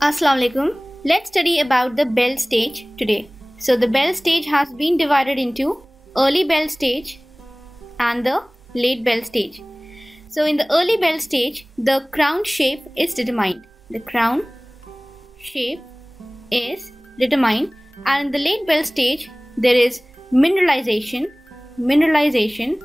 Assalamu alaikum. Let's study about the bell stage today. So the bell stage has been divided into early bell stage and the late bell stage. So in the early bell stage, the crown shape is determined. The crown shape is determined and in the late bell stage, there is mineralization, mineralization,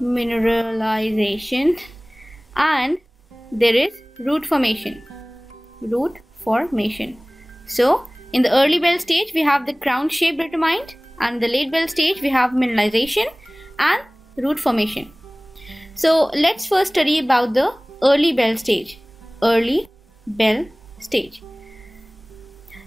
mineralization and there is root formation, root formation. So in the early bell stage we have the crown shape determined and the late bell stage we have mineralization and root formation. So let's first study about the early bell stage. Early bell stage.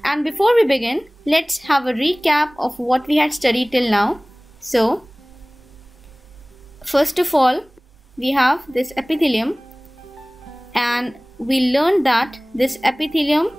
And before we begin, let's have a recap of what we had studied till now. So, first of all, we have this epithelium and we learned that this epithelium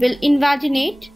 will invaginate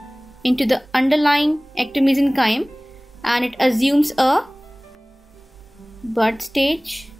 into the underlying ectomesenchyme and it assumes a bud stage.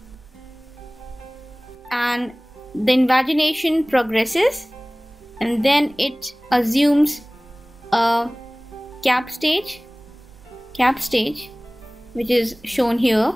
And the invagination progresses and then it assumes a cap stage cap stage which is shown here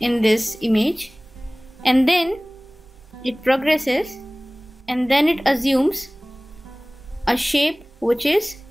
in this image. And then it progresses and then it assumes a shape which is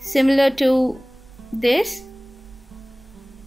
similar to this.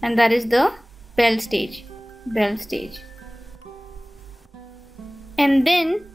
And that is the bell stage. Bell stage. And then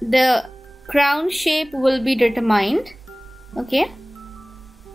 the crown shape will be determined. Okay.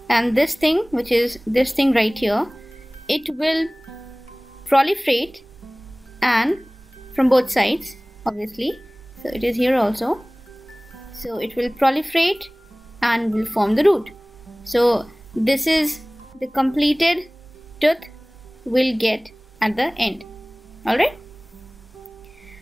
And this thing which is this thing right here it will proliferate and from both sides obviously. So it is here also. So it will proliferate and will form the root. So this is the completed tooth will get at the end. Alright?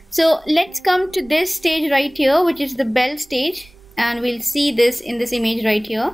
So let's come to this stage right here which is the bell stage. And we'll see this in this image right here.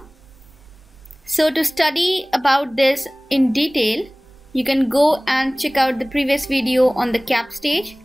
So to study about this in detail you can go and check out the previous video on the cap stage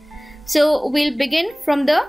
so we'll begin from the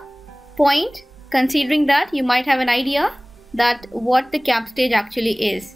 point considering that you might have an idea that what the cap stage actually is.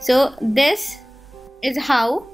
So this is how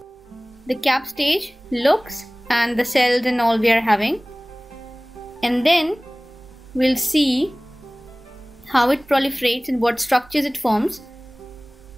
the cap stage looks and the cells and all we are having and then we'll see how it proliferates and what structures it forms.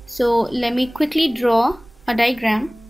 So let me quickly draw a diagram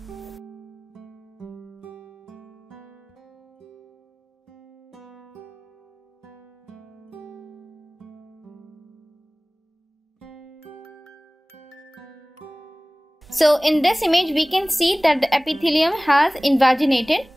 So in this image we can see that the epithelium has invaginated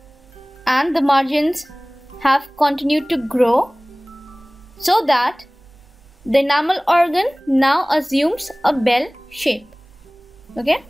and the margins have continued to grow so that the enamel organ now assumes a bell shape. Okay.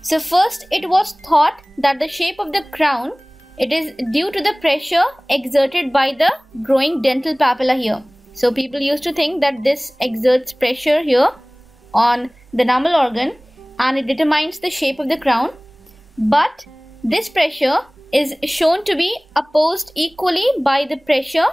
So first it was thought that the shape of the crown it is due to the pressure exerted by the growing dental papilla here. So people used to think that this exerts pressure here on the enamel organ and it determines the shape of the crown. But this pressure is shown to be opposed equally by the pressure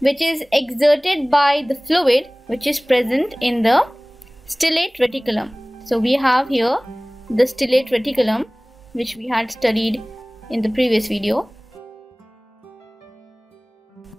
which is exerted by the fluid which is present in the stellate reticulum. So we have here the stellate reticulum which we had studied in the previous video.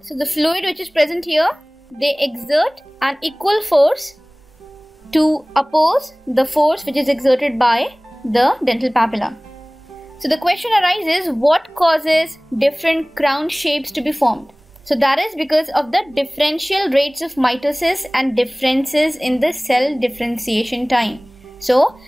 So the fluid which is present here they exert an equal force to oppose the force which is exerted by the dental papilla. So the question arises what causes different crown shapes to be formed? So that is because of the differential rates of mitosis and differences in the cell differentiation time. So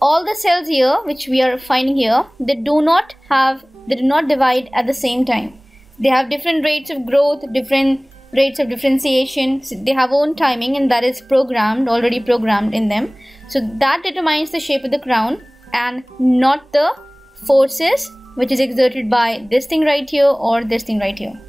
all the cells here which we are finding here they do not have they do not divide at the same time. They have different rates of growth, different rates of differentiation. They have own timing and that is programmed already programmed in them. So that determines the shape of the crown and not the forces which is exerted by this thing right here or this thing right here.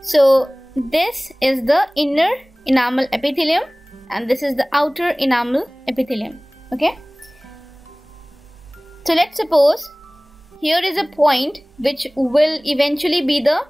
So this is the inner enamel epithelium and this is the outer enamel epithelium. Okay? So let's suppose here is a point which will eventually be the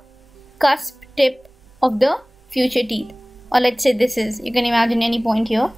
cusp tip of the future teeth. Or let's say this is you can imagine any point here.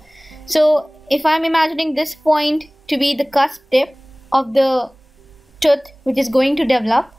So if I'm imagining this point to be the cusp tip of the tooth which is going to develop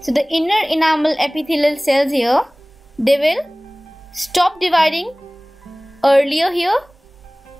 so the inner enamel epithelial cells here they will stop dividing earlier here.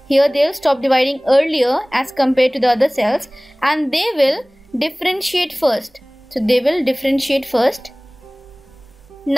Here they'll stop dividing earlier as compared to the other cells and they will differentiate first. So they will differentiate first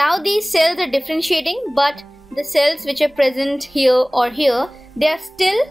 now these cells are differentiating but the cells which are present here or here they are still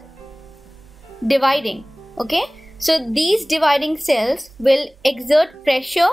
dividing okay? So these dividing cells will exert pressure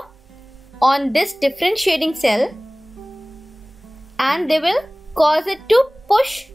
on this differentiating cell and they will cause it to push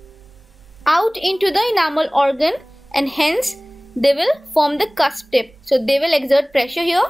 out into the enamel organ and hence they will form the cusp tip. So they will exert pressure here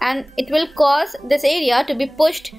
and it will cause this area to be pushed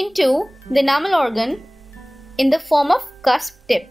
into the enamel organ in the form of cusp tip.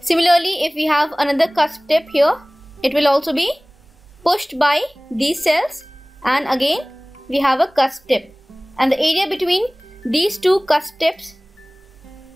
Similarly, if we have another cusp tip here, it will also be pushed by these cells and again we have a cusp tip. And the area between these two cusp tips,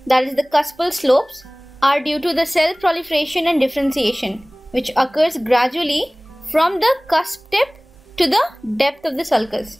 that is the cuspal slopes, are due to the cell proliferation and differentiation which occurs gradually from the cusp tip to the depth of the sulcus.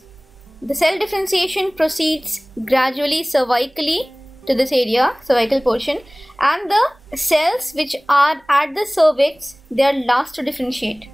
The cell differentiation proceeds gradually cervically to this area, cervical portion, and the cells which are at the cervix, they are last to differentiate.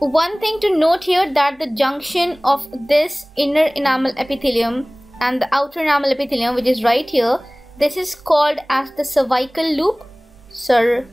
One thing to note here that the junction of this inner enamel epithelium and the outer enamel epithelium, which is right here, this is called as the cervical loop, cervical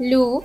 loop,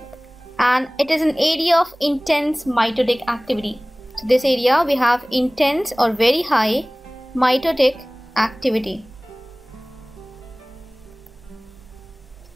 and it is an area of intense mitotic activity. So this area we have intense or very high mitotic activity.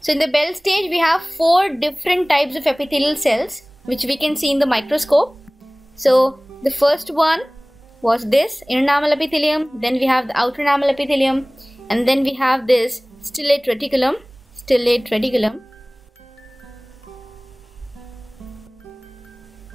So in the Bell stage we have four different types of epithelial cells which we can see in the microscope. So the first one was this enamel epithelium, then we have the outer enamel epithelium and then we have this stellate reticulum, stellate reticulum.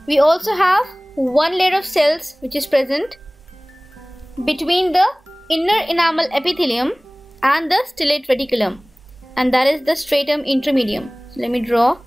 We also have one layer of cells which is present between the inner enamel epithelium and the stellate reticulum and that is the stratum intermedium. So let me draw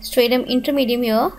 stratum intermedium here.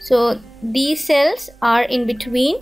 So these cells are in between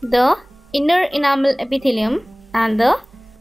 the inner enamel epithelium and the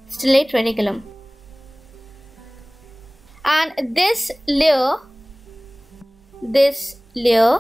stellate reticulum. And this layer, this layer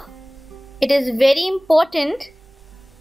it is very important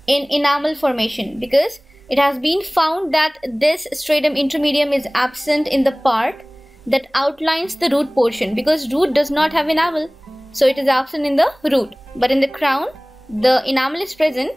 in enamel formation because it has been found that this stratum intermedium is absent in the part that outlines the root portion because root does not have enamel. So it is absent in the root. But in the crown the enamel is present.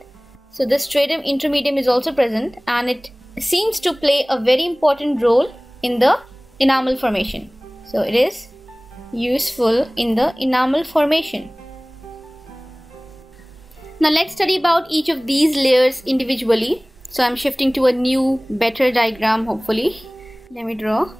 So the stratum intermedium is also present and it seems to play a very important role in the enamel formation. So it is useful in the enamel formation now let's study about each of these layers individually. So I'm shifting to a new better diagram hopefully. Let me draw.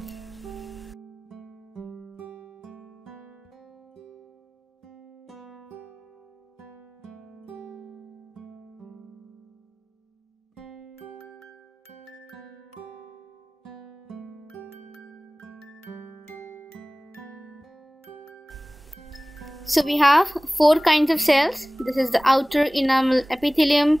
So we have four kinds of cells. This is the outer enamel epithelium.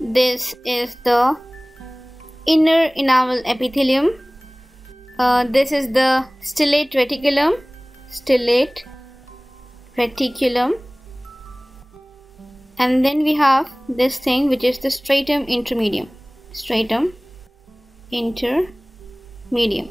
This is the inner enamel epithelium. Uh, this is the stellate reticulum. Stellate reticulum. And then we have this thing which is the stratum intermedium. Stratum intermedium.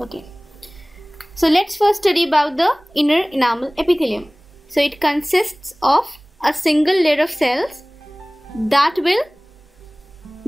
Okay. So let's first study about the inner enamel epithelium. So it consists of a single layer of cells that will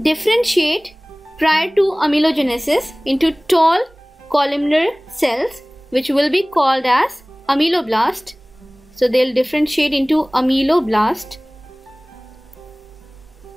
differentiate prior to amelogenesis into tall columnar cells which will be called as ameloblast. So they'll differentiate into ameloblast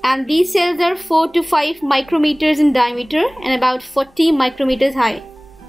and these cells are 4 to 5 micrometers in diameter and about 40 micrometers high.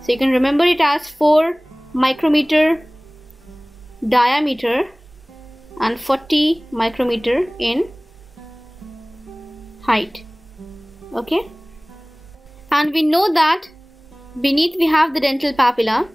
So you can remember it as 4 micrometer diameter and 40 micrometer in height. Okay. and we know that beneath we have the dental papilla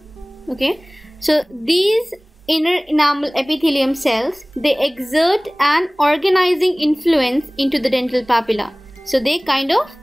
okay so these inner enamel epithelium cells they exert an organizing influence into the dental papilla so they kind of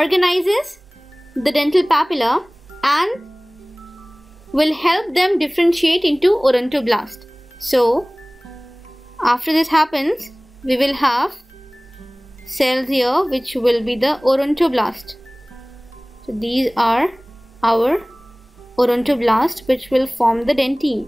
organizes the dental papilla and will help them differentiate into odontoblast so after this happens we will have cells here which will be the odontoblast so these are our odontoblast which will form the dentine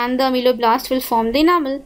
and the ameloblast will form the enamel.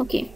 Okay.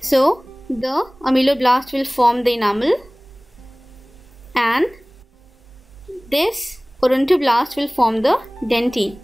So the ameloblast will form the enamel and this odontoblast will form the dentine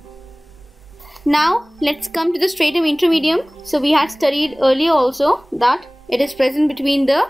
now let's come to the stratum intermedium. So we had studied earlier also that it is present between the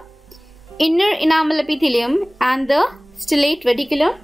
inner enamel epithelium and the stellate reticulum.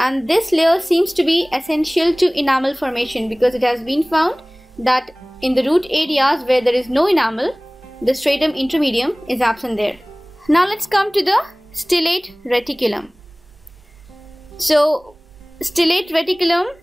And this layer seems to be essential to enamel formation because it has been found that in the root areas where there is no enamel, the stratum intermedium is absent there. Now let's come to the stellate reticulum. So stellate reticulum,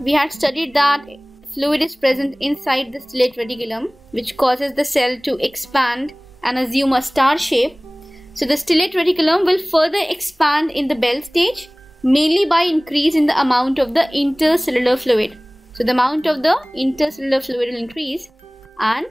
we had studied that fluid is present inside the stellate reticulum which causes the cell to expand and assume a star shape. So the stellate reticulum will further expand in the Bell stage mainly by increase in the amount of the intercellular fluid. So the amount of the intercellular fluid will increase and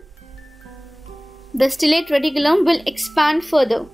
the stellate reticulum will expand further.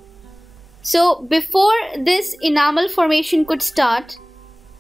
So before this enamel formation could start,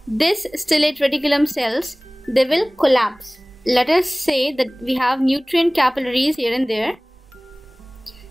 this stellate reticulum cells, they will collapse. Let us say that we have nutrient capillaries here and there.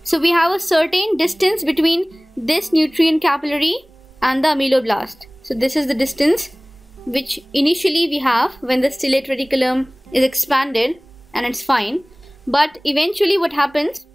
So we have a certain distance between this nutrient capillary and the ameloblast. So this is the distance which initially we have when the stellate reticulum is expanded and it's fine. But eventually what happens,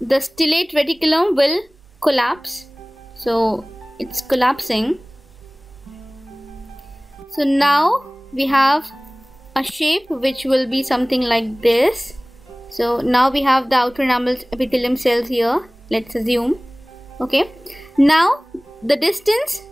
the stellate reticulum will collapse. So it's collapsing. So now we have a shape which will be something like this. So now we have the outer enamel epithelium cells here. Let's assume. Okay. Now the distance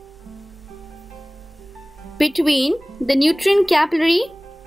between the nutrient capillary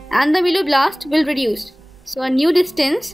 and the ameloblast will reduce. So a new distance,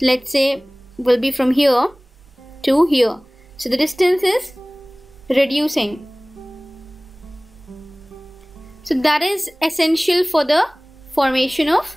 let's say, will be from here to here. So the distance is reducing. So that is essential for the formation of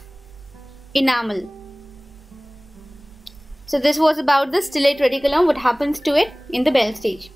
enamel. So this was about the stellate reticulum, what happens to it in the Bell stage.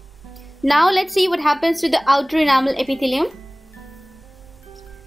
Now let's see what happens to the outer enamel epithelium.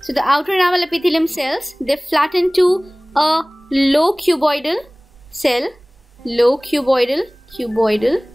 So the outer enamel epithelium cells, they flatten to a low cuboidal cell, low cuboidal, cuboidal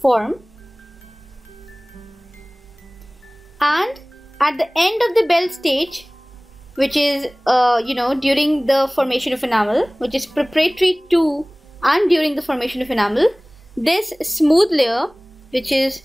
form. And at the end of the Bell stage, which is, uh, you know, during the formation of enamel, which is preparatory to and during the formation of enamel, this smooth layer, which is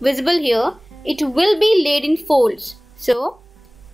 visible here, it will be laid in folds. So,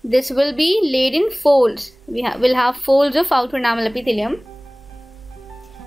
this will be laid in folds. We ha will have folds of outer enamel epithelium.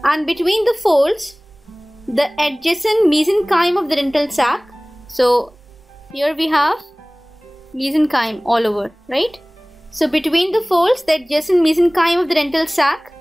And between the folds, the adjacent mesenchyme of the dental sac. So here we have mesenchyme all over, right? So between the folds, the adjacent mesenchyme of the dental sac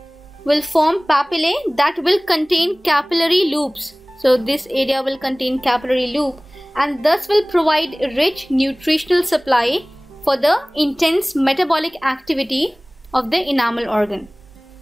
will form papillae that will contain capillary loops. So this area will contain capillary loop and thus will provide rich nutritional supply for the intense metabolic activity of the enamel organ.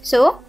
So,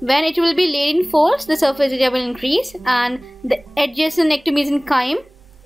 when it will be laid in folds, the surface area will increase and the adjacent ectomesenchyme,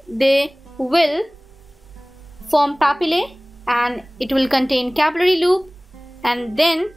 they will form papillae and it will contain capillary loop and then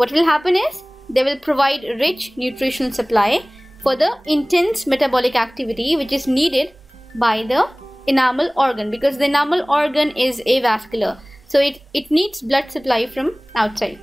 what will happen is they will provide rich nutritional supply for the intense metabolic activity which is needed by the enamel organ because the enamel organ is avascular so it, it needs blood supply from outside.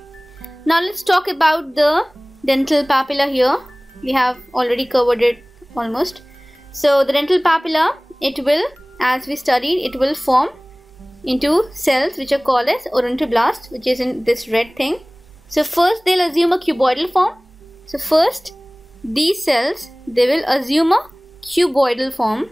Now let's talk about the dental papilla here. We have already covered it almost. So the dental papilla, it will, as we studied, it will form into cells which are called as odontoblasts, which is in this red thing. So first they'll assume a cuboidal form. So first these cells, they will assume a cuboidal form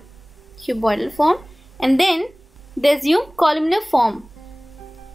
cuboidal form and then they assume columnar form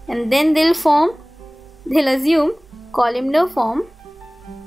and then they'll form they'll assume columnar form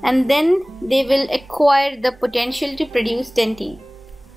and then they will acquire the potential to produce dentine.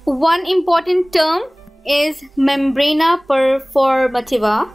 One important term is membrana performativa.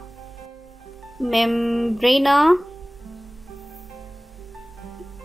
Membrana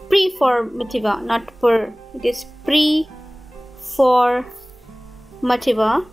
preformativa, not per, it is preformativa.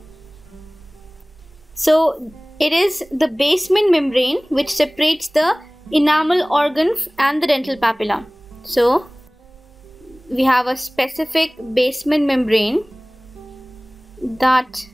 So it is the basement membrane which separates the enamel organ and the dental papilla. So we have a specific basement membrane that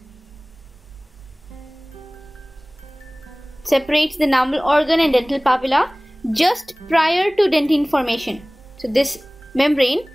separates the enamel organ and dental papilla just prior to dentin formation. So this membrane,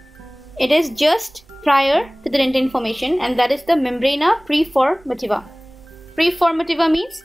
it is just prior to the dentin formation and that is the membrana preformativa. Preformativa means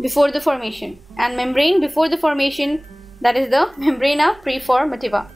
before the formation and membrane before the formation that is the membrana preformativa.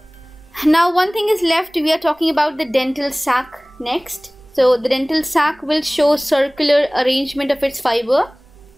Now one thing is left we are talking about the dental sac next. So the dental sac will show circular arrangement of its fiber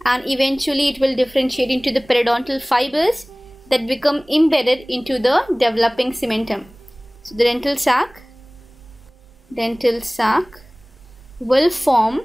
and eventually it will differentiate into the periodontal fibers that become embedded into the developing cementum. So the dental sac dental sac will form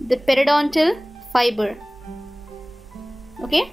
the periodontal fiber okay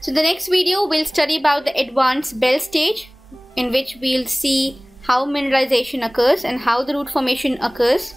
so the next video we'll study about the advanced bell stage in which we'll see how mineralization occurs and how the root formation occurs.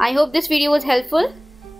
I hope this video was helpful.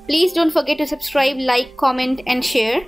Please don't forget to subscribe, like, comment and share.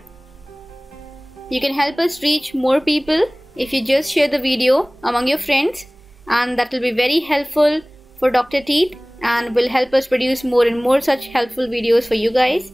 You can help us reach more people if you just share the video among your friends and that will be very helpful for Dr. Teeth and will help us produce more and more such helpful videos for you guys.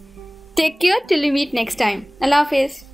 Take care till we meet next time. Allah Hafiz.